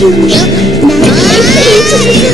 나에게 힘을 주소서.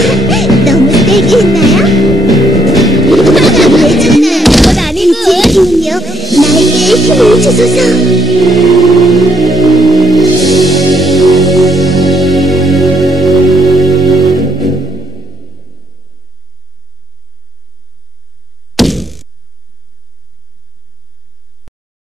너무 세게 했나요? 정력력, 대지의 기운력, 나에게 힘을 주소서.